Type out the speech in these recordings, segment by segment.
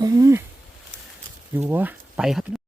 อืมอยู่วะไปครับพี่น้อง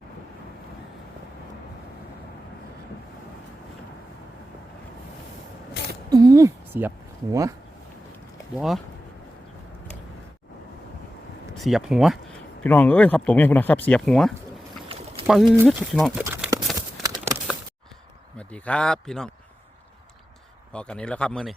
อืมเสียบหัววะเสียบหัว พี่น้องเอ้ยครับตรงนี้คุณนะครับ เสียบหัวปื๊ดพี่น้องสวัสดีครับพี่น้องพอกันนี้แล้วครับมื่อนี้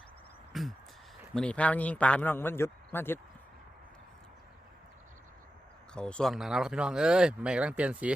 มื่อนี้พามายิงปลาพี่น้องมันหยุดมันอาทิตย์ เขาส่วงหนาหนาวครับพี่น้องเอ้ยไม่กำลังเปลี่ยนสี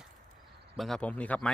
เบิ่งครับผมนี่ครับไม้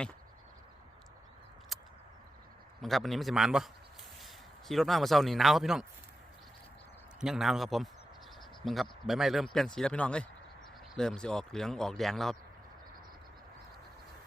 มันครับอันนี้ไม่สิมานบ่ขี่รถมาเมื่อเช้านี่หนาวครับพี่น้องยังหนาวครับผมมึงครับใบไม้เริ่มเปลี่ยนสีแล้วพี่น้องเอ้ยเริ่มสิออกเหลืองออกแดงแล้วครับ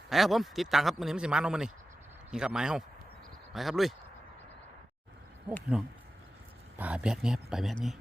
ไปครับผมติดตังครับมันนี้ไม่สิมานเนามันนี่นี่ครับไม้เฮาไปครับลุยโอ้พี่น้องป่าแบบนี้ไปแบบนี้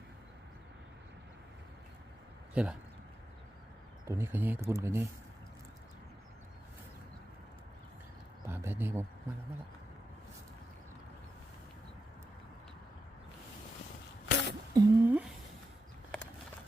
ใช่หรอ ตัวนี้ก็เงี้ตัวคุณก็เงี้ป่าแบบนี้ผมมาแล้วมาแล้วอืม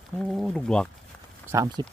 โอ้ลูกดวกสามสิบ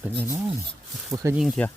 เป็นไงน้องไม่เคยยิงเถีย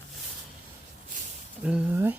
เอ้ย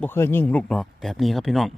บ่เคยยิงลูกดอกแบบนี้ครับพี่น้อง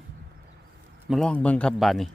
มาลองเบิ่งครับบาดนี้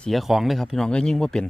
เสียของเลยครับพี่น้องก็ยิ่งว่าเป็น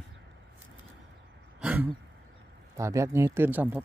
ตาแดดนี่ตื่นซ้ำครับ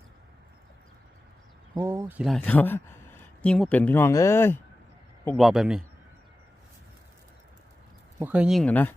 โอ้ขี้ได้แต่ว่ายิ่งว่าเป็นพี่น้องเอ้ยลูกดอกแบบนี้ว่าเคยยิ่งกันนะ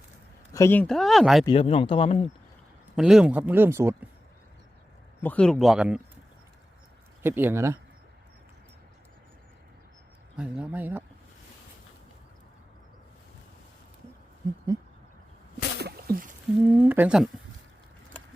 เคยยิ่งตาหลายปีแล้วพี่น้องแต่ว่ามันมันเริ่มครับมันเริ่มสูตรว่าคือลูกดอกกันเฮ็ดเองอะนะไม่แล้วไม่แล้ว เป็นสัน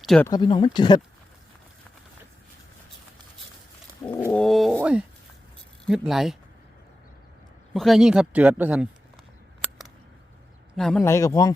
เจิดครับพี่น้องมันเจิด โอ้ยเงึดไหลไม่เคยยิ่งครับ เจิดด้วยสันน้ำมันไหลกับพอง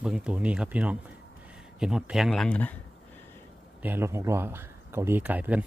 เบิ่งตัวนี้ครับพี่น้อง เห็นหดแพงหลังนะเดี๋ยวรถหกล้อเกาหลีไก่ไปกัน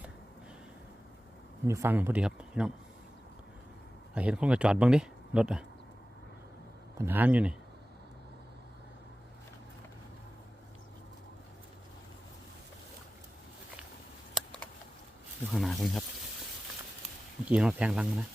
มีฟังพอดีครับ พี่น้อง เห็นคนกระจอดบ้างดิรถอะปัญหาอยู่นี่ดูข้างหน้าคุณครับ เมื่อกี้รถแทงลังนะ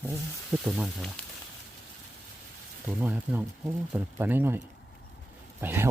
โอ้คือตัวน้อยใช่ปะตัวน้อยครับพี่น้อง โอ้ตัวปลาน้อยไปแล้ว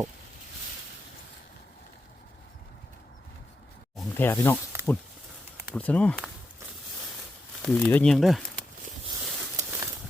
ของแท้พี่น้องคุณหลุดซะเนาะ ดูดีแล้เงียงเด้อ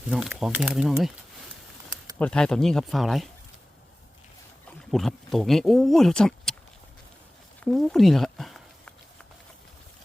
พี่น้องของแท้พี่น้องเลยวันไทยตอนยิ่งครับฝ่าวไรปุ่นครับโตไงโอ้ยรถซ้ำโอ้นี่แหละ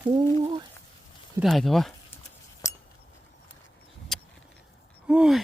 โอ้ยคือได้แต่ว่าโอ้ย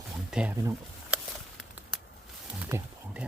ของแท้พี่น้องของแท้ของแท้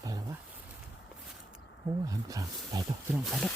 ไปแล้ววะโอ้ยหันขางไปต่อพี่น้องไปแล้ว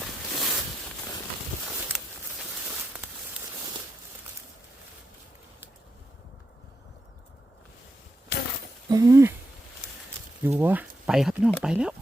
อยู่วะไปครับพี่น้องไปแล้ว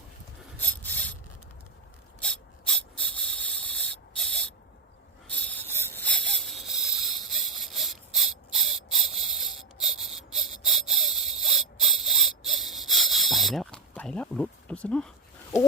ไปแล้วไปแล้วหลุดหลุดซะเนาะโอ้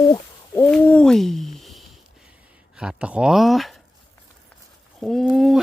โอ้ยขาดตะขอโอ้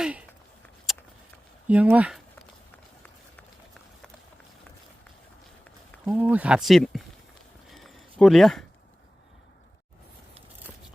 ยยังวะ อ้ยขาดสิ้นพูดเหลีย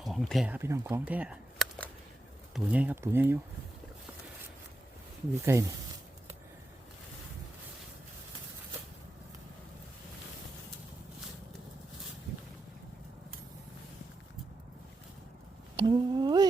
ของแท้พี่น้องของแท้ตัวใหญ่ครับตัวใหญ่อยู่อยู่ใกล้นี่โอ้ย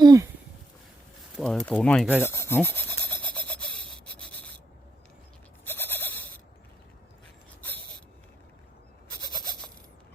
อืมตัวหน้อยใกล้แล้วเนาะ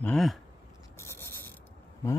มา มา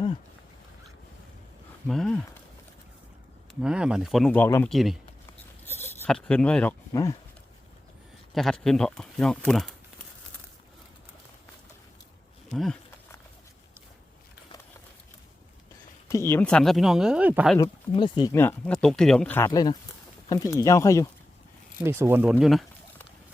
มา มาบัดนี้ฝนลูกดอกแล้วเมื่อกี้นี่คัดคืนไว้ดอกมาจะคัดคืนเถอะพี่น้องพูดนอะมาพี่อีมันสั่นครับพี่น้องเอ้ยปลาหลุดมันเลยสีกเนี่ยมันก็ตกทีเดียวมันขาดเลยนะคันพี่อีเย้าใครอยู่ได้ส่วนโดนอยู่นะ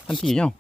คันพี่อีเย้า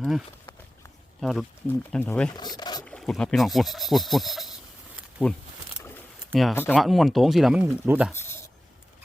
อ่า เจ้าหลุดนั่นเถอะเว้ยปุ่นครับพี่น้องปุ่นปุ่นปุ่นปุ่นเนี่ยครับจังหวะมันม้วนโตงสิล่ะมันหลุดอะ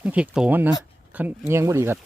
มันพลิกโตมันนะคันเงียงบ่ดีกัด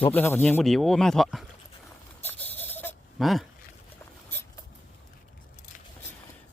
จบเลยครับเงียงบ่ดีโอ้ยมาเถอะมา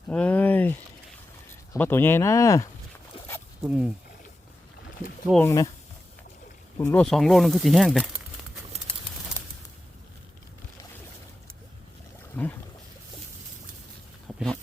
เอ้ยขับตัวใหญ่นะคุณโลนึงไหมคุณโลสองโลนึงคือสีแห้งแต่ นะครับพี่น้อง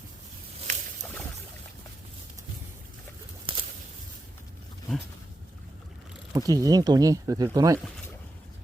เมื่อกี้ยิงตัวนี้ตัวถือตัวน้อย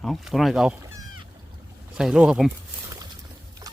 เอาตัวน้อยก็เอาใส่โลครับผม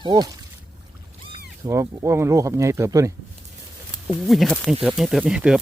โอ้ถือว่าว่ามันโลครับใหญ่เติบตัวนี้อุ้ยใหญ่ครับใหญ่เติบใหญ่เติบใหญ่เติบ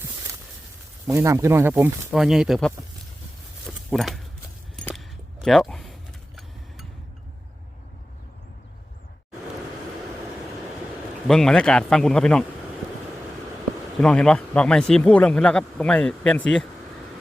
มันน้ำขึ้นน้อยครับผมตัวใหญ่เติบครับกูนะแก้ว เบิ้งบรรยากาศฟังคุณครับพี่น้องพี่น้องเห็นปะดอกไม้สีพูเริ่มขึ้นแล้วครับดอกไม้เปลี่ยนสี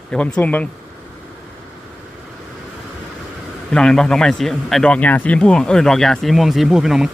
เดี๋ยวผมซูมเบิ้งพี่น้องเห็นปะดอกไม้สีไอ้ดอกหญ้าสีพูเออดอกหญ้าสีม่วงสีพูพี่น้องมึง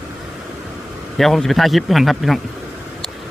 เดี๋ยวผมจะไปถ่ายคลิปด้วยกันครับพี่น้อง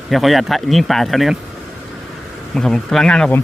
เดี๋ยวขออนุญาตถ่ายยิงป่าแถวนี้กันมึงครับผมพลังงานครับผม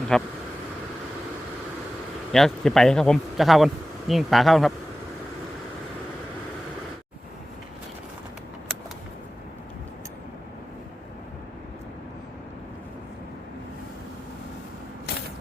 นะครับเดี๋ยวจะไปครับผมจะเข้ากันยิงป่าเข้าครับ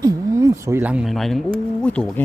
อื้อ สวยลังหน่อยๆหนึงอู้ยตัวไง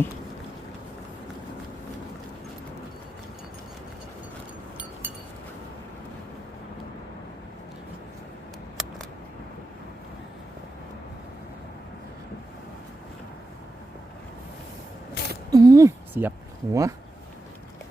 อื้อเสียบหัว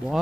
บัว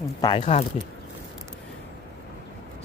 มันตายคาเลยพี่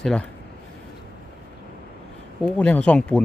ช่ละโอ้เรื่องเขาส่องปูน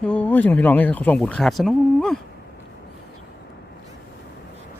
โอ้ยจังพี่น้องไงเขาส่องปูนขาดซะเนาะ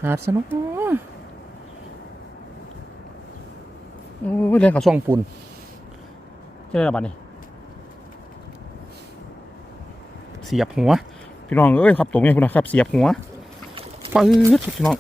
ขาดซะเนาะโอ้ยเรื่องเขาส่องปูนใช่ไหมล่ะบัดนี้เสียบหัว พี่น้องเอ้ยครับตรงนี้คุณนะครับ เสียบหัวปื๊ดพี่น้อง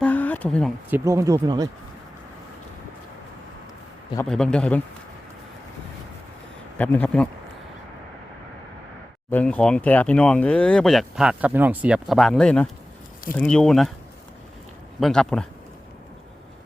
ป๊าดพี่น้องเสียบโลมันอยู่พี่น้องเอ้ย เดี๋ยวครับให้เบิ้งเดี๋ยวให้เบิ้งแป๊บหนึงครับพี่น้องเบิ้งของแท้พี่น้องเอ้ยไม่อยากผักครับพี่น้องเสียบกระบาลเลยนะมันถึงยูนะเบิ้งครับพุ่นนะ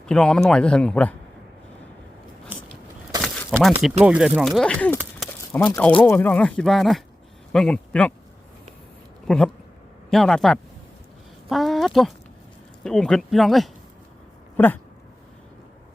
พี่น้องมันหน่อยก็ถึงพุ่นนะประมาณสิบโลอยู่เลยพี่น้องเอ้ยประมาณเก้าโลพี่น้องนะคิดว่านะเบิ้งคุณพี่น้องคุณครับเงาดาดฟาดฟาดตัวไปอุ้มขึ้นพี่น้องเลยพุ่นนะ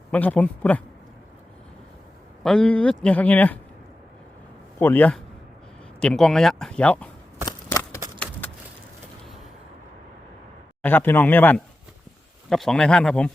เบิ้งครับพุ่นพุ่นนะ ปื๊ดเนี่ยครั้งนี้เนี่ยปวดเลียเก็บกองระยะเขียวไปครับพี่น้องแม่บ้านกับสองนายพันครับผม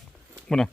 คุณน่ะ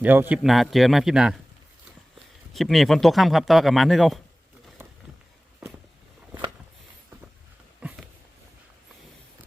เดี๋ยวคลิปหนาเจอไหมาคลิปหนาคลิปนี้ฝนตกค่ำครับตว่ากับมันให้เรา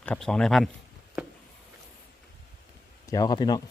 ครับสองนายพันเดี๋ยวครับพี่น้อง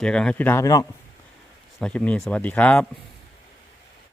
เจอกันครับพี่ดาพี่น้องสำหรับคลิปนี้สวัสดีครับ